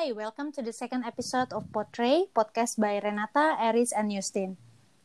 Hi, welcome to the second episode of Portray, podcast by Renata, Eris, and Justin.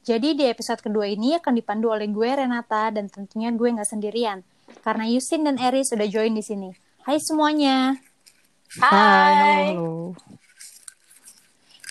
Jadi di episode kedua ini akan dipandu oleh gue Renata dan tentunya gue nggak sendirian karena Justin dan Eris sudah join di sini. Hai semuanya. Hai, halo.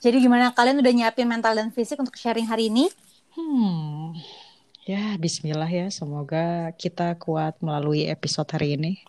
Jadi gimana kalian udah nyiapin mental dan fisik untuk sharing hari ini? Hmm, ya Bismillah ya. Semoga kita kuat melalui episode hari ini.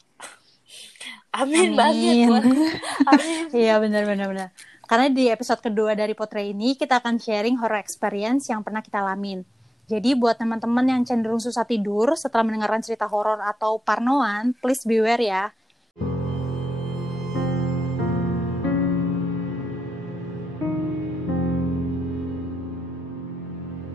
Amin, Amin. banget. Amin. Iya benar-benar benar. Karena di episode kedua dari Portray ini kita akan sharing horror experience yang pernah kita alamin. Jadi buat teman-teman yang cenderung susah tidur setelah mendengarkan cerita horor atau parnoan, please beware ya.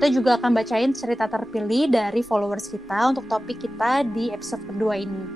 Kita juga akan bacain cerita terpilih dari followers kita untuk topik kita di episode kedua ini.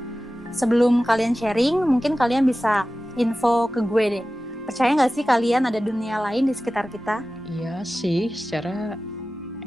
Sebelum kalian sharing, mungkin kalian bisa info ke gue deh. Percaya nggak sih kalian ada dunia lain di sekitar kita? Iya sih, secara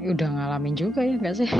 udah ngalamin juga ya nggak sih?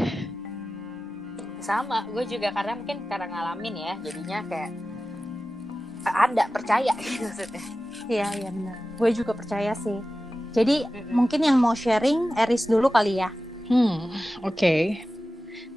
Sama, gue juga karena mungkin karena ngalamin ya, jadinya kayak ada percaya gitu maksudnya. Iya, iya benar. Gue juga percaya sih. Jadi Mm-mm. mungkin yang mau sharing Eris dulu kali ya. Hmm, oke.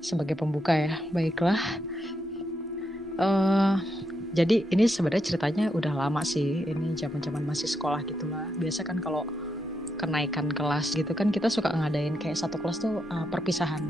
Sebagai pembuka ya, baiklah. eh jadi ini sebenarnya ceritanya udah lama sih. Ini zaman-zaman masih sekolah gitulah. Biasa kan kalau kenaikan kelas gitu kan kita suka ngadain kayak satu kelas tuh eh, perpisahan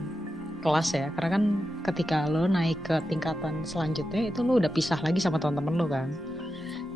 kelas ya. Karena kan ketika lo naik ke tingkatan selanjutnya itu lo udah pisah lagi sama teman-teman lo kan.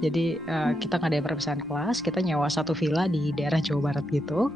Jadi eh, kita ngadain perpisahan kelas, kita nyewa satu villa di daerah Jawa Barat gitu.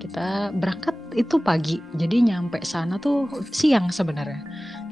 Kita berangkat itu pagi. Jadi nyampe sana tuh siang sebenarnya.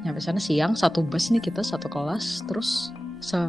Nyampe sana siang satu bus nih kita satu kelas. Terus se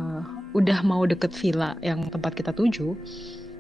udah mau deket villa yang tempat kita tuju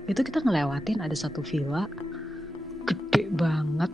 itu kita ngelewatin ada satu villa. Gede banget.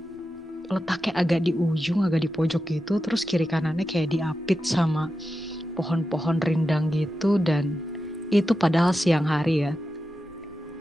Letaknya agak di ujung agak di pojok gitu. Terus kiri kanannya kayak diapit sama pohon-pohon rindang gitu dan itu padahal siang hari ya.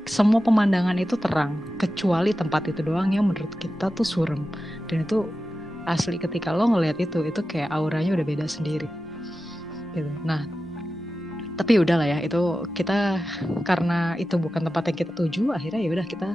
Semua pemandangan itu terang kecuali tempat itu doang yang menurut kita tuh surem. Dan itu asli ketika lo ngelihat itu itu kayak auranya udah beda sendiri. Gitu. Nah tapi udahlah ya itu kita karena itu bukan tempat yang kita tuju akhirnya ya udah kita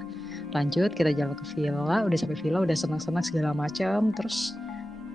lanjut kita jalan ke villa udah sampai villa udah senang-senang segala macam. Terus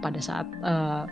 pada saat eh,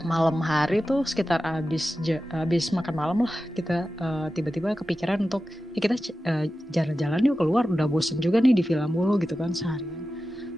malam hari tuh sekitar abis abis makan malam lah kita eh, tiba-tiba kepikiran untuk ya kita eh, jalan-jalan yuk keluar udah bosen juga nih di villa mulu gitu kan seharian.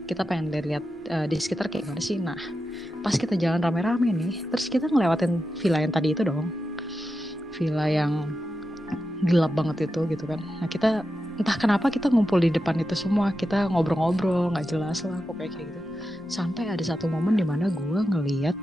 Kita pengen lihat eh, di sekitar kayak gimana sih. Nah pas kita jalan rame-rame nih terus kita ngelewatin villa yang tadi itu dong. Villa yang gelap banget itu gitu kan. Nah kita entah kenapa kita ngumpul di depan itu semua kita ngobrol-ngobrol nggak jelas lah pokoknya kayak gitu. Sampai ada satu momen di mana gue ngeliat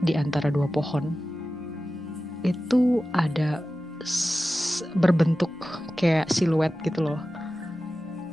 di antara dua pohon itu ada berbentuk kayak siluet gitu loh.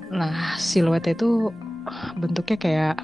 Nah, siluetnya itu bentuknya kayak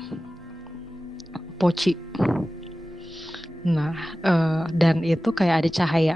poci. Nah, eh, dan itu kayak ada cahaya.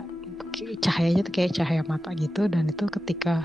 Cahayanya tuh kayak cahaya mata gitu dan itu ketika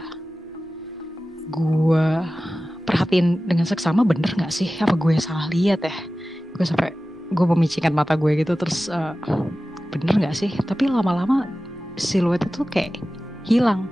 gua perhatiin dengan seksama bener nggak sih apa gue salah lihat ya gue sampai gue memicingkan mata gue gitu terus eh, bener nggak sih? Tapi lama-lama siluet itu kayak hilang.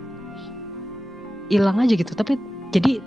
Hilang aja gitu tapi jadi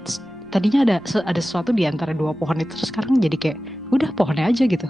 tadinya ada ada sesuatu di antara dua pohon itu terus sekarang jadi kayak udah pohonnya aja gitu.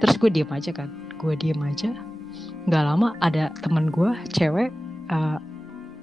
Terus gue diem aja kan gue diem aja. Nggak lama ada temen gue cewek eh,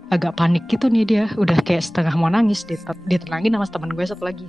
agak panik gitu nih dia. Udah kayak setengah mau nangis dit- ditenangin sama temen gue satu lagi.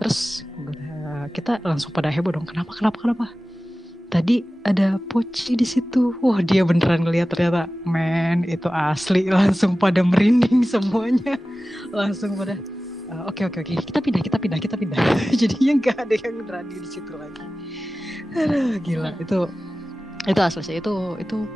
Terus kita langsung pada heboh dong kenapa kenapa kenapa? Tadi ada poci di situ. Wah dia beneran ngeliat ternyata men itu asli. Langsung pada merinding semuanya. Langsung pada "Eh, oke oke oke kita pindah kita pindah kita pindah. Jadinya nggak ada yang berani di situ lagi. Aduh, gila. Itu itu asli sih. Itu itu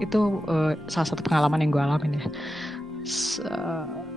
itu eh, salah satu pengalaman yang gue alamin ya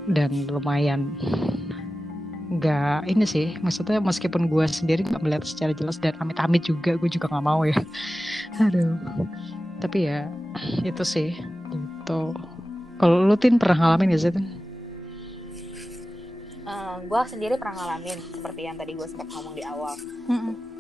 dan lumayan. Nggak ini sih maksudnya meskipun gue sendiri nggak melihat secara jelas dan amit-amit juga gue juga nggak mau ya. Aduh. Tapi ya itu sih gitu. Kalau lu tin pernah ngalamin gak sih tin? Uh, gue sendiri pernah ngalamin seperti yang tadi gue sempat ngomong di awal. Mm-mm.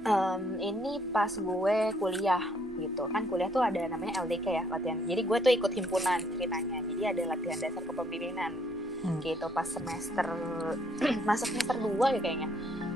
Um, ini pas gue kuliah gitu kan kuliah tuh ada namanya LDK ya latihan. Jadi gue tuh ikut himpunan ceritanya. Jadi ada latihan dasar kepemimpinan Hmm. gitu pas semester masuk semester 2 ya kayaknya.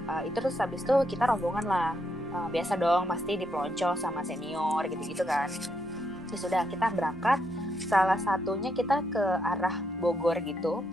Uh, itu terus habis itu kita rombongan lah. Uh, biasa dong pasti dipelonco sama senior gitu-gitu kan. Ya sudah kita berangkat. Salah satunya kita ke arah Bogor gitu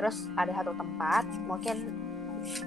terus ada satu tempat mungkin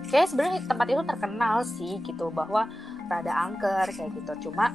kayak sebenarnya tempat itu terkenal sih gitu bahwa rada angker kayak gitu. Cuma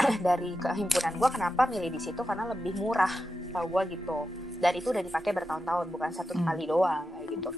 dari kehimpunan gue kenapa milih di situ? Karena lebih murah tau gue gitu. Dan itu udah dipakai bertahun-tahun bukan satu Hmm. kali doang kayak gitu.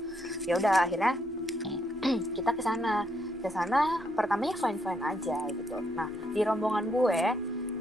Ya udah akhirnya kita ke sana. Ke sana pertamanya fine fine aja gitu. Nah di rombongan gue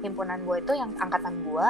himpunan gue itu yang angkatan gue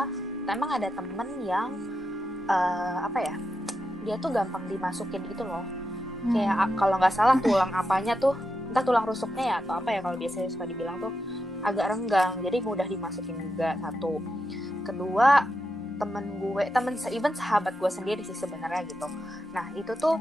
emang ada temen yang eh, apa ya dia tuh gampang dimasukin gitu loh kayak a- kalau nggak salah tulang apanya tuh entah tulang rusuknya ya atau apa ya kalau biasanya suka dibilang tuh agak renggang jadi mudah dimasukin juga satu. Kedua temen gue temen even sahabat gue sendiri sih sebenarnya gitu. Nah itu tuh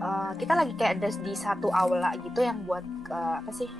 eh, kita lagi kayak ada di satu aula gitu yang buat eh, apa sih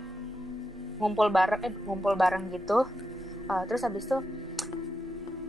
ngumpul bareng eh ngumpul bareng gitu. Eh, terus habis itu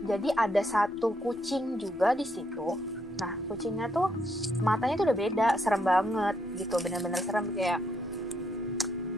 jadi ada satu kucing juga di situ Nah, kucingnya tuh matanya tuh udah beda, serem banget gitu, bener-bener serem kayak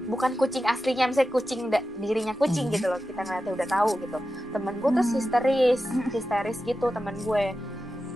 bukan kucing aslinya, misalnya kucing da- dirinya kucing Hmm. gitu loh, kita ngeliatnya udah tahu gitu. Temen gue tuh Hmm. histeris, histeris gitu temen gue.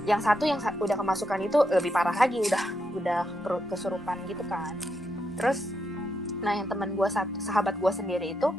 Yang satu yang sa- udah kemasukan itu lebih parah lagi, udah udah perut kesurupan gitu kan. Terus, nah yang temen gue sahabat gue sendiri itu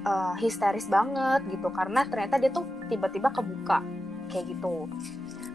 eh, histeris banget gitu, karena ternyata dia tuh tiba-tiba kebuka kayak gitu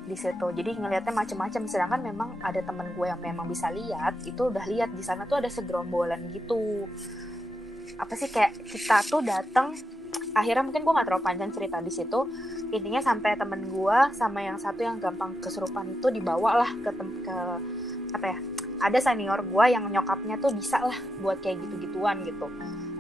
di situ. Jadi ngelihatnya macam-macam. Sedangkan memang ada teman gue yang memang bisa lihat itu udah lihat. Di sana tuh ada segerombolan gitu. Apa sih kayak kita tuh datang akhirnya mungkin gue nggak terlalu panjang cerita di situ. Intinya sampai temen gue sama yang satu yang gampang kesurupan itu dibawa lah ke tem- ke apa ya ada senior gue yang nyokapnya tuh bisa lah buat kayak gitu-gituan gitu.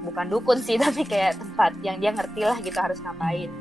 Bukan dukun sih tapi kayak tempat yang dia ngerti lah gitu harus ngapain.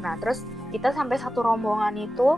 Nah terus kita sampai satu rombongan itu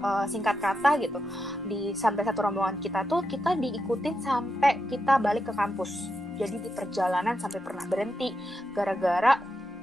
eh, singkat kata gitu. Di sampai satu rombongan kita tuh kita diikutin sampai kita balik ke kampus. Jadi di perjalanan sampai pernah berhenti. Gara-gara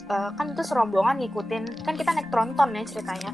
eh, kan itu serombongan ngikutin kan kita naik tronton ya ceritanya.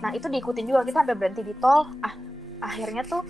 Nah itu diikutin juga kita sampai berhenti di tol. Ah akhirnya tuh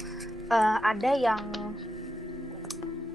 eh, ada yang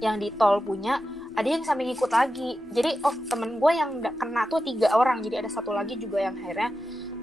yang di tol punya ada yang sampai ngikut lagi. Jadi oh temen gue yang kena tuh tiga orang. Jadi ada satu lagi juga yang akhirnya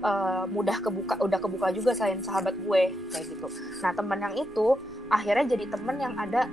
eh, mudah kebuka udah kebuka juga selain sahabat gue kayak gitu. Nah temen yang itu akhirnya jadi temen yang ada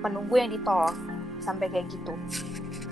penunggu yang di tol sampai kayak gitu.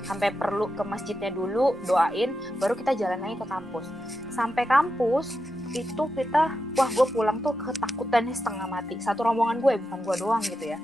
Sampai perlu ke masjidnya dulu doain baru kita jalan lagi ke kampus. Sampai kampus itu kita wah gue pulang tuh ketakutannya setengah mati. Satu rombongan gue bukan gue doang gitu ya.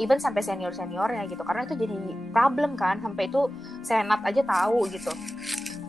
Even sampai senior seniornya gitu karena itu jadi problem kan sampai itu senat aja tahu gitu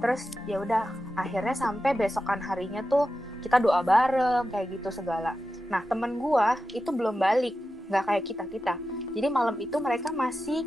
terus ya udah akhirnya sampai besokan harinya tuh kita doa bareng kayak gitu segala. Nah temen gua itu belum balik nggak kayak kita kita. Jadi malam itu mereka masih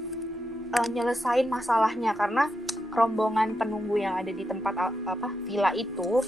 eh, nyelesain masalahnya karena rombongan penunggu yang ada di tempat apa villa itu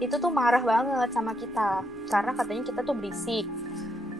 itu tuh marah banget sama kita. Karena katanya kita tuh berisik.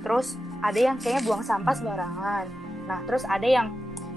Terus ada yang kayaknya buang sampah sembarangan. Nah terus ada yang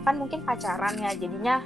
kan mungkin pacaran ya jadinya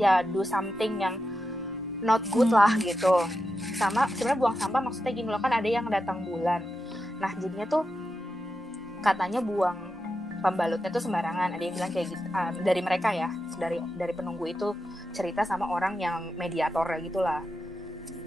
ya do something yang not good lah gitu. Sama sebenarnya buang sampah maksudnya gini loh kan ada yang datang bulan. Nah jadinya tuh katanya buang pembalutnya tuh sembarangan. Ada yang bilang kayak gitu ah, dari mereka ya dari dari penunggu itu cerita sama orang yang mediator gitulah.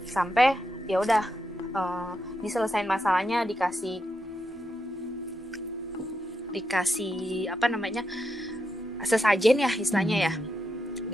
Sampai ya udah eh, diselesain masalahnya dikasih dikasih apa namanya sesajen ya istilahnya ya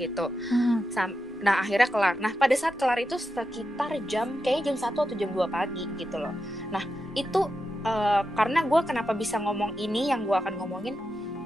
gitu. Hmm. Sam- nah akhirnya kelar. Nah pada saat kelar itu sekitar jam kayaknya jam 1 atau jam 2 pagi gitu loh. Nah itu eh, karena gue kenapa bisa ngomong ini yang gue akan ngomongin?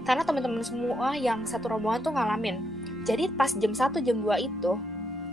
Karena teman-teman semua yang satu rombongan tuh ngalamin. Jadi pas jam 1 jam 2 itu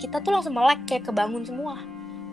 kita tuh langsung melek kayak kebangun semua.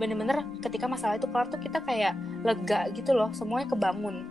Bener-bener ketika masalah itu kelar tuh kita kayak lega gitu loh semuanya kebangun.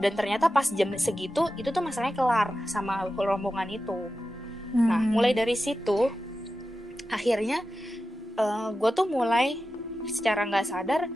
Dan ternyata pas jam segitu itu tuh masalahnya kelar sama rombongan itu. Nah, Hmm. mulai dari situ, akhirnya gue tuh mulai secara nggak sadar,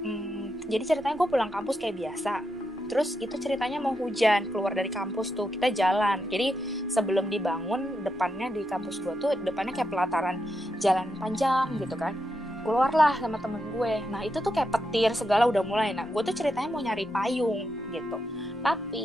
hmm, jadi ceritanya gue pulang kampus kayak biasa. terus itu ceritanya mau hujan keluar dari kampus tuh kita jalan. Jadi sebelum dibangun depannya di kampus gue tuh depannya kayak pelataran jalan panjang gitu kan. Keluarlah sama temen gue. Nah itu tuh kayak petir segala udah mulai. Nah gue tuh ceritanya mau nyari payung gitu. Tapi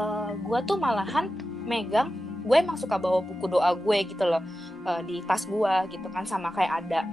uh, gue tuh malahan megang gue emang suka bawa buku doa gue gitu loh uh, di tas gue gitu kan sama kayak ada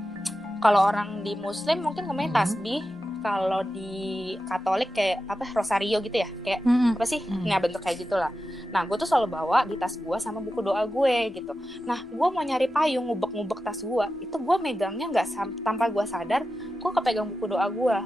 kalau orang di muslim mungkin namanya hmm. tasbih kalau di Katolik kayak apa rosario gitu ya kayak mm-hmm. apa sih mm-hmm. nah bentuk kayak gitulah nah gue tuh selalu bawa di tas gue sama buku doa gue gitu nah gue mau nyari payung ngubek-ngubek tas gue itu gue megangnya nggak tanpa gue sadar gue kepegang buku doa gue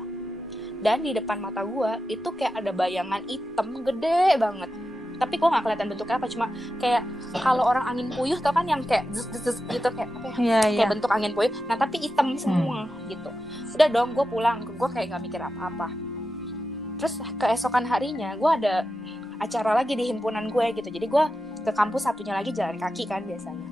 dan di depan mata gue itu kayak ada bayangan hitam gede banget tapi gue nggak kelihatan bentuknya apa cuma kayak kalau orang angin puyuh tau kan yang kayak zus, zus, gitu kayak apa ya? Yeah, kayak yeah. bentuk angin puyuh. Nah tapi hitam semua hmm. gitu. Udah dong gue pulang. Gue kayak nggak mikir apa-apa. Terus keesokan harinya gue ada acara lagi di himpunan gue gitu. Jadi gue ke kampus satunya lagi jalan kaki kan biasanya.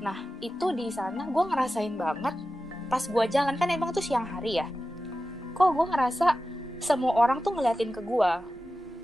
Nah itu di sana gue ngerasain banget pas gue jalan. Kan emang tuh siang hari ya? Kok gue ngerasa semua orang tuh ngeliatin ke gue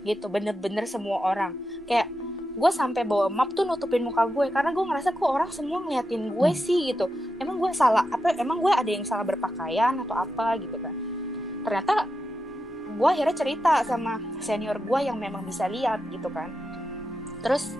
gitu bener-bener semua orang. Kayak gue sampai bawa map tuh nutupin muka gue karena gue ngerasa kok orang semua ngeliatin gue hmm. sih gitu. Emang gue salah apa emang gue ada yang salah berpakaian atau apa gitu kan. Ternyata gue akhirnya cerita sama senior gue yang memang bisa lihat gitu kan. Terus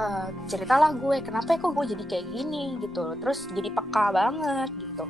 uh, ceritalah gue kenapa ya kok gue jadi kayak gini gitu. Terus jadi peka banget gitu.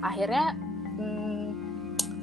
Akhirnya hmm,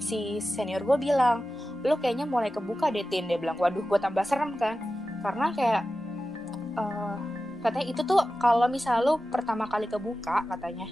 si senior gue bilang lu kayaknya mulai kebuka deh tin. Dia bilang waduh gue tambah serem kan. Karena kayak uh, katanya itu tuh kalau misal lu pertama kali kebuka katanya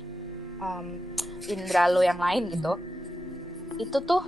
um, indra lo yang lain gitu itu tuh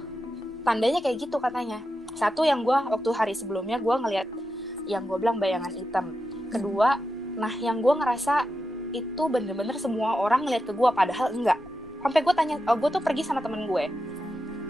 tandanya kayak gitu katanya. Satu yang gue waktu hari sebelumnya gue ngeliat yang gue bilang bayangan hitam. Kedua nah yang gue ngerasa itu bener-bener semua orang ngeliat ke gue padahal enggak. Sampai gue tanya oh, gue tuh pergi sama temen gue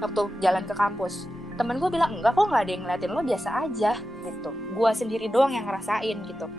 waktu jalan ke kampus. Temen gue bilang enggak kok nggak ada yang ngeliatin lo biasa aja gitu. Gue sendiri doang yang ngerasain gitu.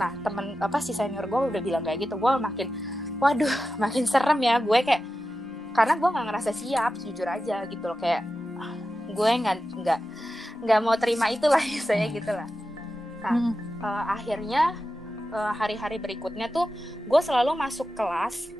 Nah temen apa si senior gue udah bilang kayak gitu. Gue makin waduh makin serem ya. Gue kayak karena gue nggak ngerasa siap jujur aja gitu loh. Kayak gue nggak nggak nggak mau terima itu lah saya gitu lah. Nah hmm. uh, akhirnya uh, hari-hari berikutnya tuh gue selalu masuk kelas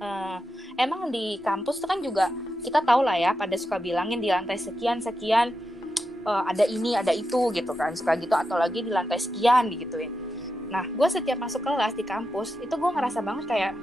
uh, emang di kampus tuh kan juga kita tahu lah ya pada suka bilangin di lantai sekian sekian uh, ada ini ada itu gitu kan suka gitu atau lagi di lantai sekian gitu nah gue setiap masuk kelas di kampus itu gue ngerasa banget kayak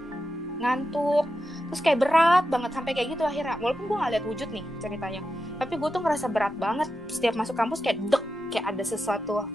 ngantuk terus kayak berat banget sampai kayak gitu akhirnya. Walaupun gue nggak lihat wujud nih ceritanya tapi gue tuh ngerasa berat banget. Setiap masuk kampus kayak dek kayak ada sesuatu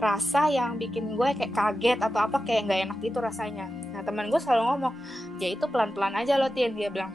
rasa yang bikin gue kayak kaget atau apa kayak nggak enak gitu rasanya nah teman gue selalu ngomong ya itu pelan pelan aja loh Tien dia bilang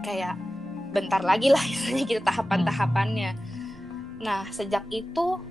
kayak bentar lagi lah istilahnya gitu tahapan tahapannya nah sejak itu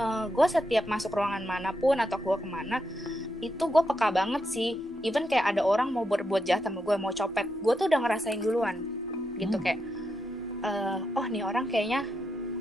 uh, gue setiap masuk ruangan mana pun atau gue ke mana itu gue peka banget sih. Even kayak ada orang mau berbuat jahat sama gue mau copet gue tuh udah ngerasain duluan. Gitu hmm. kayak uh, oh nih orang kayaknya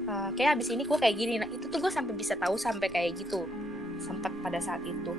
uh, kayak abis ini gue kayak gini. Nah itu tuh gue sampai bisa tahu sampai kayak gitu sempat pada saat itu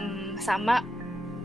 hmm, sama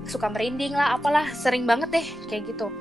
suka merinding lah apalah sering banget deh kayak gitu.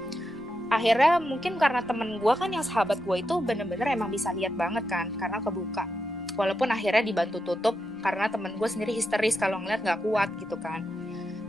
Akhirnya mungkin karena temen gue kan yang sahabat gue itu bener-bener emang bisa lihat banget kan karena kebuka. Walaupun akhirnya dibantu tutup karena temen gue sendiri histeris kalau ngeliat nggak kuat gitu kan.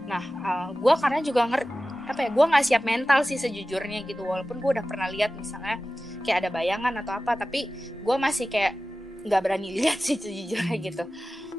Nah uh, eh, gue karena juga ngerti apa ya gue nggak siap mental sih sejujurnya gitu. Walaupun gue udah pernah lihat misalnya kayak ada bayangan atau apa tapi gue masih kayak nggak berani lihat sih sejujurnya gitu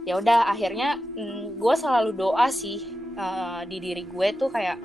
ya udah akhirnya mm, gue selalu doa sih uh, di diri gue tuh kayak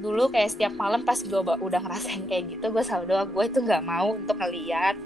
dulu kayak setiap malam pas gue udah ngerasain kayak gitu gue selalu doa gue itu nggak mau untuk ngeliat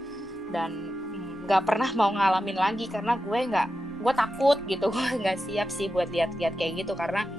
dan mm, nggak mm, pernah mau ngalamin lagi karena gue nggak gue takut gitu gue nggak siap sih buat lihat-lihat kayak gitu karena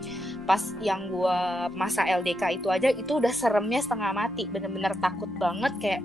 pas yang gue masa LDK itu aja itu udah seremnya setengah mati bener-bener takut banget kayak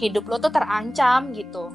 hidup lo tuh terancam gitu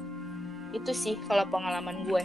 itu sih kalau pengalaman gue.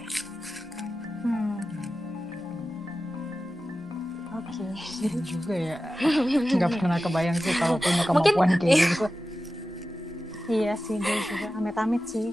Hmm. oke. Okay. juga ya. Nggak pernah kebayang sih kalau punya kemampuan Mungkin, kayak gitu. Iya sih gue juga amit-amit sih.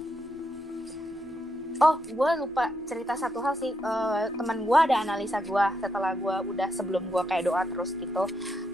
Oh gue lupa cerita satu hal sih. Uh, teman gue ada analisa gue setelah gue udah sebelum gue kayak doa terus gitu.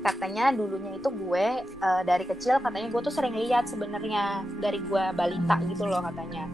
Katanya dulunya itu gue uh, dari kecil katanya gue tuh sering lihat sebenarnya dari gue balita gitu loh katanya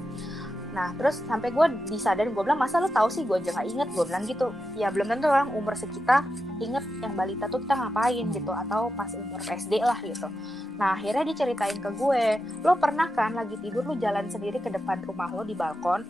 nah terus sampai gue disadarin gue bilang masa lo tahu sih? Gue aja nggak inget. Gue bilang gitu. Ya belum tentu orang umur sekitar inget yang balita tuh kita ngapain gitu atau pas umur SD lah gitu. Nah akhirnya dia ceritain ke gue lo pernah kan lagi tidur lo jalan sendiri ke depan rumah lo di balkon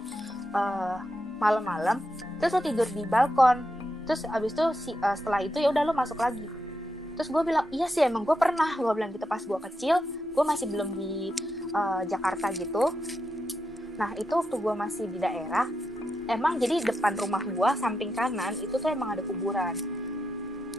uh, malam-malam terus lo tidur di balkon terus abis itu si, uh, setelah itu ya udah lo masuk lagi. Terus gue bilang iya sih emang gue pernah. Gue bilang gitu pas gue kecil gue masih belum di uh, Jakarta gitu nah itu waktu gue masih di daerah emang jadi depan rumah gue samping kanan itu tuh emang ada kuburan.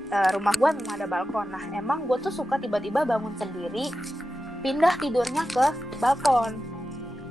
Uh, rumah gue memang ada balkon. Nah emang gue tuh suka tiba-tiba bangun sendiri pindah tidurnya ke balkon.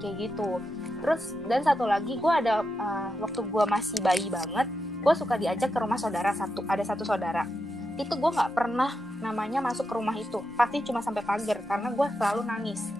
Kayak gitu. Terus dan satu lagi gue ada uh, waktu gue masih bayi banget gue suka diajak ke rumah saudara satu ada satu saudara. Itu gue nggak pernah namanya masuk ke rumah itu. Pasti cuma sampai pagar karena gue selalu nangis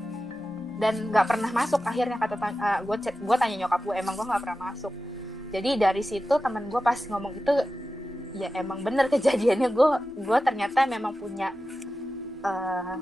dan nggak pernah masuk akhirnya kata uh, eh, gue gue tanya nyokap gue emang gue nggak pernah masuk jadi dari situ teman gue pas ngomong itu ya emang bener kejadiannya gue gue ternyata memang punya uh,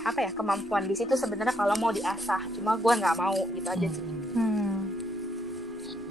apa ya kemampuan di situ sebenarnya kalau mau diasah cuma gue nggak mau gitu aja sih hmm.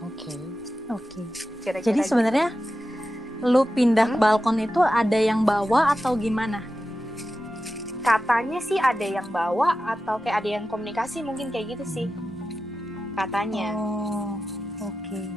oke okay. oke okay. jadi gitu. sebenarnya lu pindah hmm? balkon itu ada yang bawa atau gimana katanya sih ada yang bawa atau kayak ada yang komunikasi mungkin kayak gitu sih katanya oh oke okay.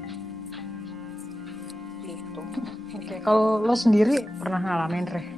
gitu oke okay. kalau lo sendiri pernah ngalamin reh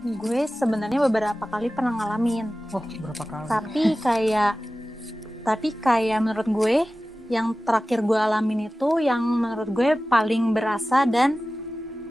gue sebenarnya beberapa kali pernah ngalamin oh berapa kali tapi kayak tapi kayak menurut gue yang terakhir gue alamin itu yang menurut gue paling berasa dan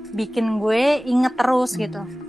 bikin gue inget terus gitu. hmm. gitu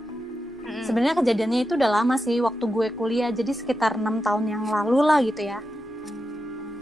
sebenarnya kejadiannya itu udah lama sih waktu gue kuliah. Jadi sekitar enam tahun yang lalu lah gitu ya.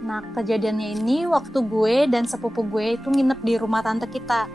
Nah kejadiannya ini waktu gue dan sepupu gue itu nginep di rumah tante kita.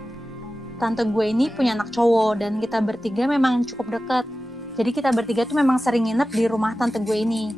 Tante gue ini punya anak cowok dan kita bertiga memang cukup dekat. Jadi kita bertiga tuh memang sering nginep di rumah tante gue ini.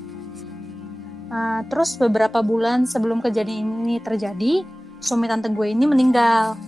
Uh, terus beberapa bulan sebelum kejadian ini terjadi suami tante gue ini meninggal.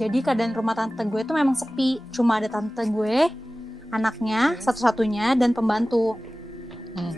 Jadi keadaan rumah tante gue itu memang sepi. Cuma ada tante gue anaknya satu-satunya dan pembantu. Hmm.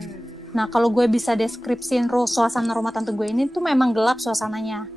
Nah kalau gue bisa deskripsiin ro suasana rumah tante gue ini tuh memang gelap suasananya.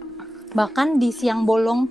Bahkan di siang bolong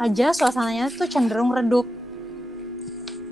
aja suasananya tuh cenderung redup.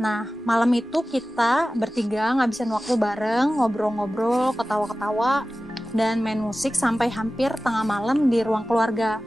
Nah malam itu kita bertiga ngabisin waktu bareng ngobrol-ngobrol, ketawa-ketawa, dan main musik sampai hampir tengah malam di ruang keluarga.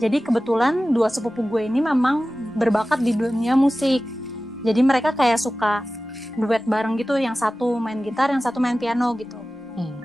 Jadi kebetulan dua sepupu gue ini memang berbakat di dunia musik jadi mereka kayak suka duet bareng gitu yang satu main gitar yang satu main piano gitu. Hmm.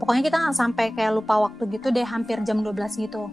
pokoknya kita nggak sampai kayak lupa waktu gitu deh hampir jam 12 gitu.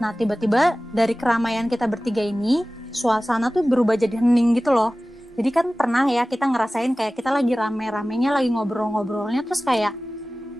Nah tiba-tiba dari keramaian kita bertiga ini suasana tuh berubah jadi hening gitu loh. Jadi kan pernah ya kita ngerasain kayak kita lagi rame-ramenya lagi ngobrol-ngobrolnya terus kayak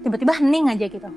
tiba-tiba hening aja gitu.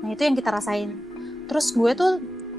Nah itu yang kita rasain. Terus gue tuh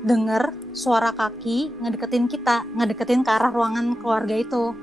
denger suara kaki ngedeketin kita, ngedeketin ke arah ruangan keluarga itu.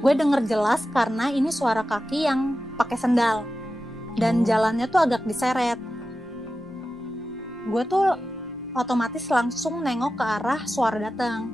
Gue denger jelas karena ini suara kaki yang pakai sendal dan oh. jalannya tuh agak diseret. Gue tuh otomatis langsung nengok ke arah suara datang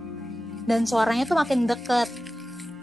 dan suaranya tuh makin deket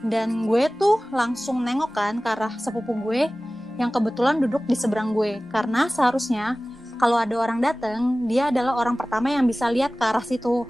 dan gue tuh langsung nengok kan ke arah sepupu gue yang kebetulan duduk di seberang gue karena seharusnya kalau ada orang datang dia adalah orang pertama yang bisa lihat ke arah situ.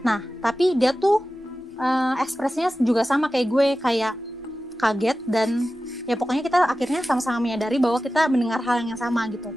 Nah tapi dia tuh uh, ekspresinya juga sama kayak gue kayak kaget dan ya pokoknya kita akhirnya sama-sama menyadari bahwa kita mendengar hal yang sama gitu.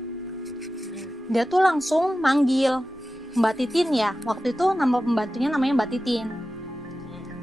Dia tuh langsung manggil Mbak Titin ya. Waktu itu nama pembantunya namanya Mbak Titin.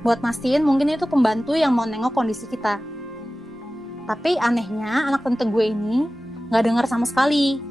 Buat mastiin mungkin itu pembantu yang mau nengok kondisi kita. Tapi anehnya anak tante gue ini nggak dengar sama sekali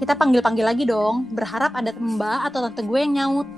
kita panggil-panggil lagi dong, berharap ada mbak atau tante gue yang nyaut.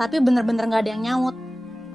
Tapi bener-bener gak ada yang nyaut.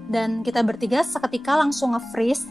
Dan kita bertiga seketika langsung nge-freeze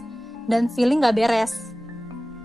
dan feeling gak beres.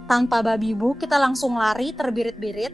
Tanpa babi bu, kita langsung lari terbirit-birit,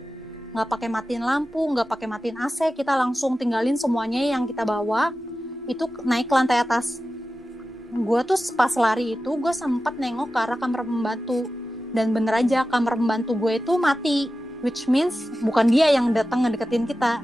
nggak pakai matiin lampu, nggak pakai matiin AC, kita langsung tinggalin semuanya yang kita bawa, itu naik ke lantai atas. Gue tuh pas lari itu, gue sempat nengok ke arah kamar pembantu. Dan bener aja, kamar pembantu gue itu mati which means bukan dia yang datang ngedeketin kita.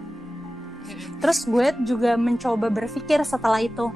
Terus gue juga mencoba berpikir setelah itu.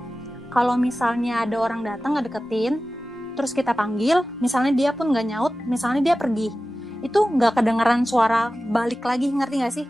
Kalau misalnya ada orang datang ngedeketin terus kita panggil misalnya dia pun nggak nyaut misalnya dia pergi. Itu nggak kedengeran suara balik lagi ngerti nggak sih?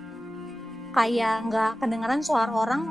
Kayak nggak kedengeran suara orang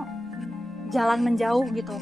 jalan menjauh gitu.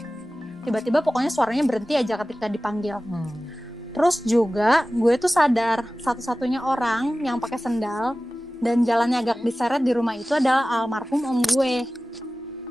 Tiba-tiba pokoknya suaranya berhenti aja ketika dipanggil. Hmm. terus juga gue tuh sadar satu-satunya orang yang pakai sendal dan jalannya agak diseret di rumah itu adalah almarhum om gue.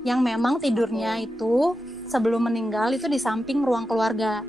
Yang memang tidurnya itu sebelum meninggal itu di samping ruang keluarga.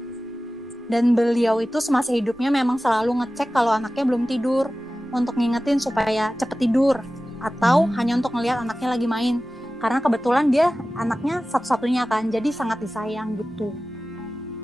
Dan beliau itu semasa hidupnya memang selalu ngecek kalau anaknya belum tidur. Untuk ngingetin supaya cepet tidur. Atau Hmm. hanya untuk ngelihat anaknya lagi main. Karena kebetulan dia anaknya satu-satunya kan jadi sangat disayang gitu.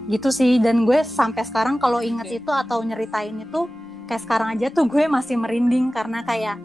Gitu sih. Dan gue sampai sekarang kalau inget Oke. itu atau nyeritain itu kayak sekarang aja tuh gue masih merinding karena kayak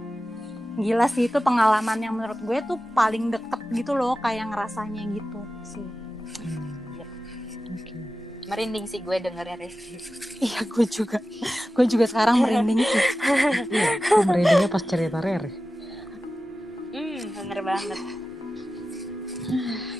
gila sih itu pengalaman yang menurut gue tuh paling deket gitu loh kayak ngerasanya gitu sih Hmm. Merinding sih gue dengernya Rizky iya gue juga gue juga sekarang merinding sih Iya, aku merindingnya pas cerita Rere. hmm bener banget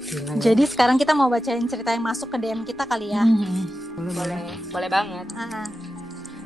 Gila, ya. jadi sekarang kita mau bacain cerita yang masuk ke DM kita kali ya Hmm. Boleh, boleh. banget Ah,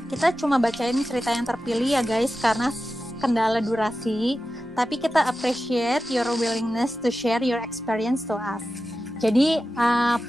kita cuma bacain cerita yang terpilih ya guys karena kendala durasi tapi kita appreciate your willingness to share your experience to us jadi uh,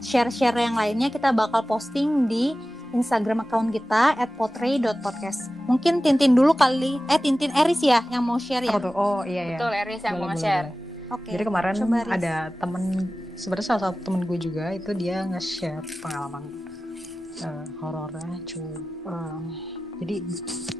share-share yang lainnya kita bakal posting di Instagram account kita at potray.podcast mungkin Tintin dulu kali eh Tintin Eris ya yang mau share ya tuh? Oh iya iya. betul Eris yang Boleh, mau boleh. oke Jadi kemarin coba, Riz. ada temen sebenarnya salah satu temen gue juga itu dia nge-share pengalaman eh, horornya cu eh, jadi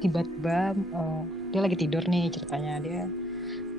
tiba-tiba eh, dia lagi tidur nih ceritanya. Dia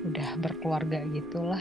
udah berkeluarga gitulah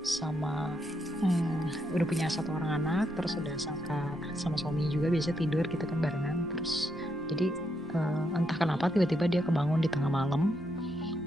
sama hmm, udah punya satu orang anak terus udah sangka sama suami juga biasa tidur gitu kan barengan. Terus jadi eh, entah kenapa tiba-tiba dia kebangun di tengah malam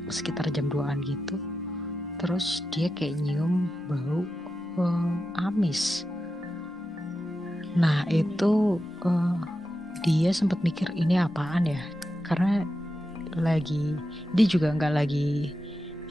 sekitar jam 2an gitu. Terus dia kayak nyium bau eh, amis nah itu eh, dia sempat mikir ini apaan ya? Karena lagi dia juga nggak lagi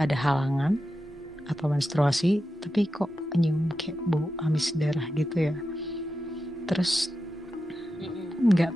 ada halangan atau menstruasi tapi kok nyium kayak bau amis darah gitu ya. Terus nggak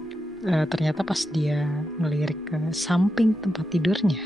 eh, ternyata pas dia ngelirik ke samping tempat tidurnya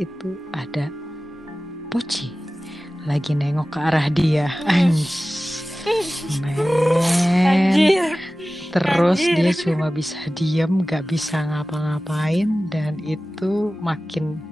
itu ada Poci lagi nengok ke arah dia. Anjir anjir. Terus Anjir. dia cuma bisa diam nggak bisa ngapa-ngapain dan itu makin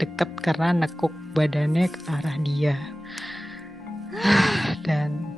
deket karena nekuk badannya ke arah dia. Dan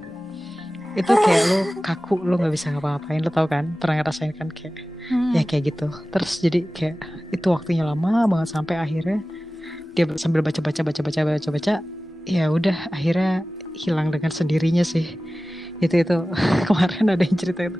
itu kayak lu kaku lu nggak bisa ngapa-ngapain lu tau kan? Pernah ngerasain kan kayak Hmm. ya kayak gitu. Terus jadi kayak itu waktunya lama banget sampai akhirnya dia sambil baca baca baca baca baca baca ya udah akhirnya hilang dengan sendirinya sih. Itu itu. Kemarin ada yang cerita itu.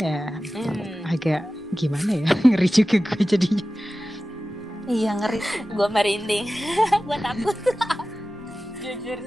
Ya Hmm. agak gimana ya? Ngeri juga gue jadinya. Iya ngeri. Gue merinding. Gue takut. Jujur.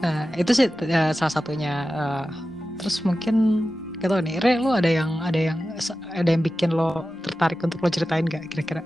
Nah itu sih ya, salah satunya eh, terus mungkin gak tau nih Re lo ada yang ada yang ada yang bikin lo tertarik untuk lo ceritain gak kira-kira?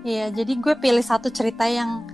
Iya, jadi gue pilih satu cerita yang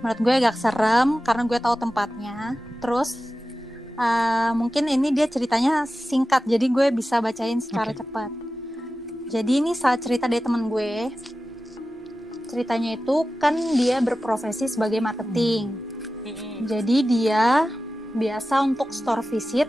menurut gue agak serem karena gue tahu tempatnya. Terus uh, mungkin ini dia ceritanya singkat, jadi gue bisa bacain secara Oke. cepat. Jadi ini saat cerita dari teman gue. Ceritanya itu kan dia berprofesi sebagai marketing. Mm-mm. Jadi dia biasa untuk store visit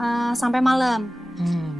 uh, sampai malam. hmm.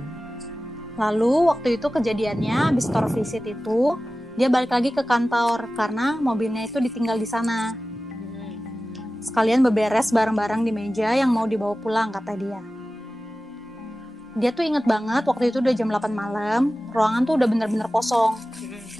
Lalu waktu itu kejadiannya habis store visit itu dia balik lagi ke kantor karena mobilnya itu ditinggal di sana. Sekalian beberes barang-barang di meja yang mau dibawa pulang kata dia. Dia tuh inget banget waktu itu udah jam 8 malam, ruangan tuh udah bener-bener kosong.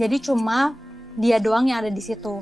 Jadi cuma dia doang yang ada di situ.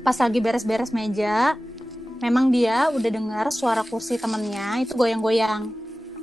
Pas lagi beres-beres meja, memang dia udah dengar suara kursi temennya itu goyang-goyang.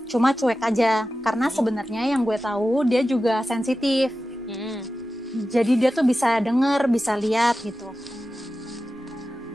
Cuma cuek aja, karena sebenarnya yang gue tahu dia juga sensitif. Mm-mm. Jadi dia tuh bisa denger, bisa lihat gitu.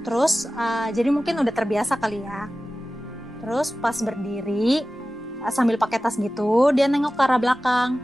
Terus, uh, jadi mungkin udah terbiasa kali ya. Terus pas berdiri, uh, sambil pakai tas gitu, dia nengok ke arah belakang.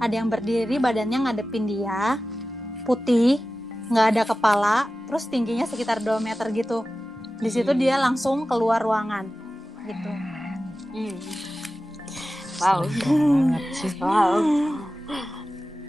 Ada yang berdiri, badannya ngadepin dia, putih, nggak ada kepala, terus tingginya sekitar 2 meter gitu. Di situ Hmm. dia langsung keluar ruangan, gitu. Mm. Wow. Wow.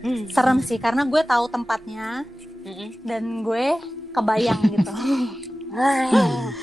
Hmm. Serem sih karena gue tahu tempatnya Mm-mm. dan gue kebayang gitu.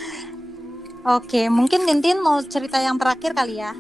Oke, mungkin Tintin mau cerita yang terakhir kali ya.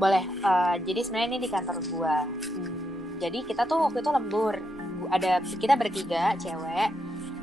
Boleh. Eh, jadi sebenarnya ini di kantor gua. Hmm, jadi kita tuh waktu itu lembur. Bu- Ada kita bertiga cewek.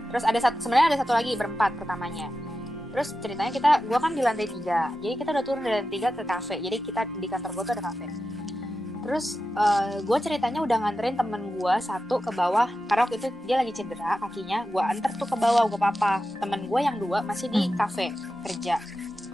Terus ada satu sebenarnya ada satu lagi berempat pertamanya. Terus ceritanya kita gua kan di lantai tiga. Jadi kita udah turun dari lantai tiga ke kafe. Jadi kita di kantor gua tuh ada kafe. Terus eh, gue ceritanya udah nganterin temen gue satu ke bawah karena waktu itu dia lagi cedera kakinya. Gue anter tuh ke bawah gue papa. Temen gue yang dua masih di Hmm. kafe kerja.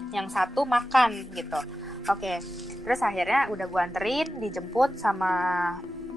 Yang satu makan gitu. Oke. Terus akhirnya udah gue anterin, dijemput sama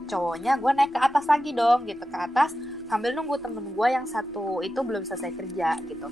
cowoknya. Gue naik ke atas lagi dong gitu ke atas sambil nunggu temen gue yang satu itu belum selesai kerja gitu.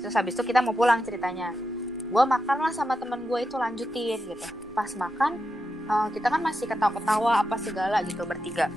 Terus habis itu kita mau pulang ceritanya. Gue makan lah sama temen gue itu lanjutin gitu. Pas makan eh, kita kan masih ketawa-ketawa apa segala gitu bertiga.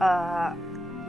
Eh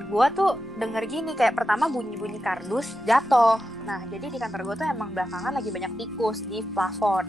gue tuh denger gini kayak pertama bunyi-bunyi kardus jatuh. Nah jadi di kantor gue tuh emang belakangan lagi banyak tikus di plafon.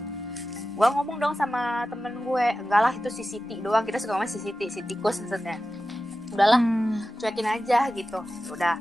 Gue ngomong dong sama temen gue, enggak lah itu si Siti doang kita suka sama si Siti, si tikus maksudnya. Udahlah Hmm, cuekin aja gitu udah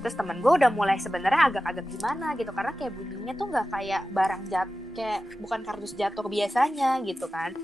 terus temen gue udah mulai sebenarnya agak-agak gimana gitu karena kayak bunyinya tuh nggak kayak barang jat kayak bukan kardus jatuh biasanya gitu kan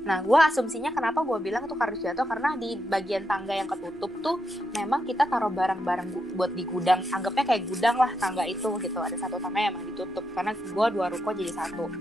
nah gue asumsinya kenapa gue bilang itu kardus jatuh karena di bagian tangga yang ketutup tuh memang kita taruh barang-barang buat di gudang. Anggapnya kayak gudang lah tangga itu gitu. Ada satu tangga yang emang ditutup karena gue dua ruko jadi satu.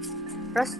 Terus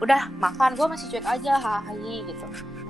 udah makan gue masih cuek aja hahaha gitu.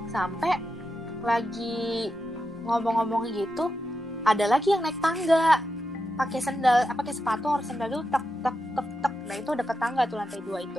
Sampai lagi ngomong-ngomong gitu ada lagi yang naik tangga. Pakai sendal pakai sepatu harus sendal dulu tek tek tek tek. Nah itu deket tangga tuh lantai dua itu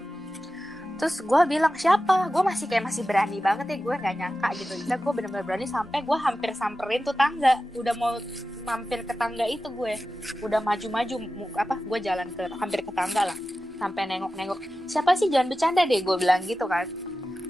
terus gue bilang siapa? Gue masih kayak masih berani banget ya gue nggak nyangka gitu. Bisa gue bener-bener berani sampai gue hampir samperin tuh tangga. Udah mau mampir ke tangga itu gue. Udah maju-maju apa gue jalan ke hampir ke tangga lah. Sampai nengok-nengok. Siapa sih? Jangan bercanda deh gue bilang gitu kan.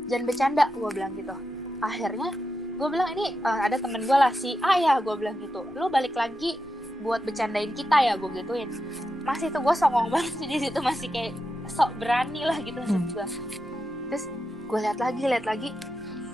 Jangan bercanda gue bilang gitu. Akhirnya gue bilang ini eh, ada temen gue lah si A ya gue bilang gitu. Lu balik lagi buat bercandain kita ya gue gituin. Masih tuh gue songong banget di situ masih kayak sok berani lah gitu maksud gue terus gue lihat lagi lihat lagi.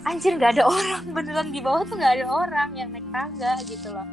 Anjir nggak ada orang. Beneran di bawah tuh nggak ada orang yang naik tangga gitu loh.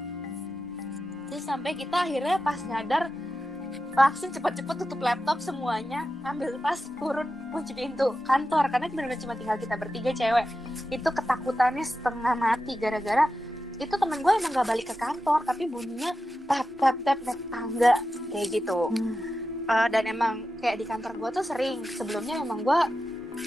Terus sampai kita akhirnya pas nyadar langsung cepet-cepet tutup laptop semuanya ambil tas turun kunci pintu kantor. Karena bener-bener cuma tinggal kita bertiga cewek. Itu ketakutannya setengah mati gara-gara itu temen gue emang gak balik ke kantor tapi bunyinya tap tap tap naik tangga kayak gitu. Hmm. Eh, dan emang kayak di kantor gue tuh sering. Sebelumnya emang gue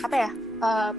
apa ya eh,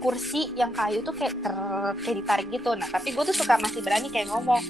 kursi yang kayu tuh kayak ter kayak ditarik gitu. Nah tapi gue tuh suka masih berani kayak ngomong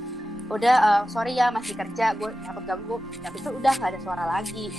udah eh, sorry ya masih kerja gue takut ganggu habis itu udah nggak ada suara lagi.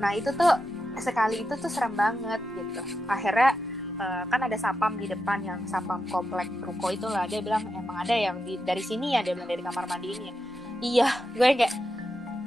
Nah itu tuh sekali itu tuh serem banget gitu. Akhirnya eh, kan ada sapam di depan yang sapam komplek ruko itu lah dia bilang emang ada yang di, dari sini ya? Dia bilang dari kamar mandi ini ya. Iya gue kayak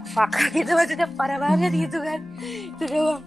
fuck. Gitu maksudnya parah banget gitu kan. Itu doang.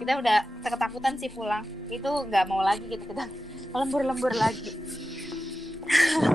Kita udah ketakutan sih pulang. Itu nggak mau lagi gitu kita lembur-lembur lagi.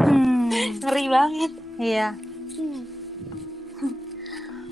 Hmm, ngeri banget. Iya.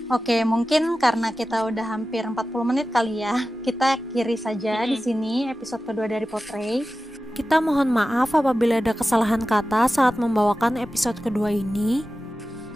Oke, mungkin karena kita udah hampir 40 menit kali ya, kita kiri saja di Mm-mm. sini episode kedua dari Potray. Kita mohon maaf apabila ada kesalahan kata saat membawakan episode kedua ini.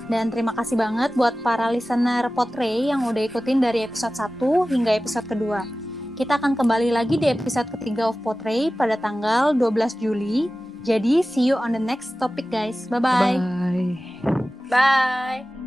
Dan terima kasih banget buat para listener Potray yang udah ikutin dari episode 1 hingga episode kedua. Kita akan kembali lagi di episode ketiga of Potray pada tanggal 12 Juli. Jadi, see you on the next topic guys. Bye-bye. Bye. bye